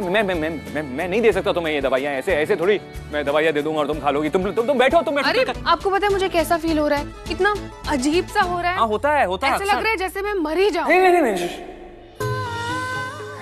मैं मैं मैं मैं मैं नहीं दे सकता तुम्हें ये दवाइयाँ ऐसे ऐसे थोड़ी। मैं दवाइयाँ दे दूँगा और तुम खा लोगी। तुम तुम तुम बैठो तुम बैठो। अरे आपको पता है मुझे कैसा फील हो रहा है? कितना अजीब सा हो रहा हाँ। है होता है होता है ऐसे लग रहा है जैसे मैं मर ही जाऊँ। नहीं नहीं नहीं नहीं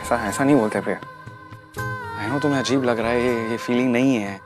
ऐसा ऐसा नहीं बोलते प्रिया। आई नो तुम्हें अजीब लग रहा है ये ये फीलिंग नहीं है।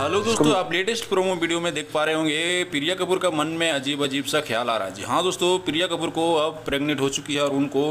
हेलो दोस्तों आप लेटेस्ट प्रोमो वीडियो में देख पा रहे होंगे प्रिया कपूर का मन में अजीब अजीब सा ख्याल आ रहा है। जी हाँ दोस्तों प्रिया कपूर को अब प्रेग्नेंट हो चुकी है और उनको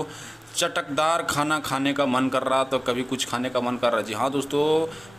चटकदार खाना खाने का मन कर रहा तो कभी कुछ खाने का मन कर रहा जी हाँ दोस्तों,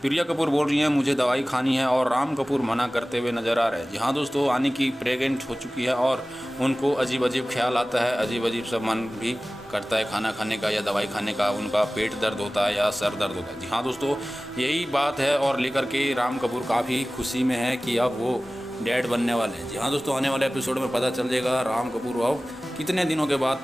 प्रिया कपूर बोल रही हैं, मुझे दवाई खानी है और राम कपूर मना करते हुए नज़र आ रहे हैं। जी हाँ दोस्तों, आने की प्रेगनेंट हो चुकी है और उनको अजीब अजीब ख्याल आता है अजीब अजीब सा मन भी करता है खाना खाने का या दवाई खाने का, उनका पेट दर्द होता है या सर दर्द होता है। जी हाँ दोस्तों, यही बात है और लेकर के राम कपूर काफ़ी खुशी में है कि अब वो डैड बनने वाले हैं। जी हाँ दोस्तों, आने वाले एपिसोड में पता चल जाएगा, राम कपूर राव कितने दिनों के बाद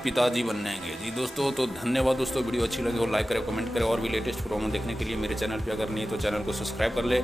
पिताजी बनेंगे जी दोस्तों तो धन्यवाद दोस्तों, वीडियो अच्छी लगे हो लाइक करें कमेंट करें, और भी लेटेस्ट प्रोमो देखने के लिए मेरे चैनल पर अगर नहीं तो चैनल को सब्सक्राइब कर ले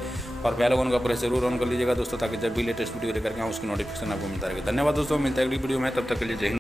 और बेल आइकन का प्रेस ज़रूर ऑन कर लीजिएगा दोस्तों, ताकि जब भी लेटेस्ट वीडियो लेकर के आऊँ, उसकी नोटिफिकेशन आपको मिलता रहेगा धन्यवाद दोस्तों, मिलता है अगली वीडियो में, तब तक के लिए जय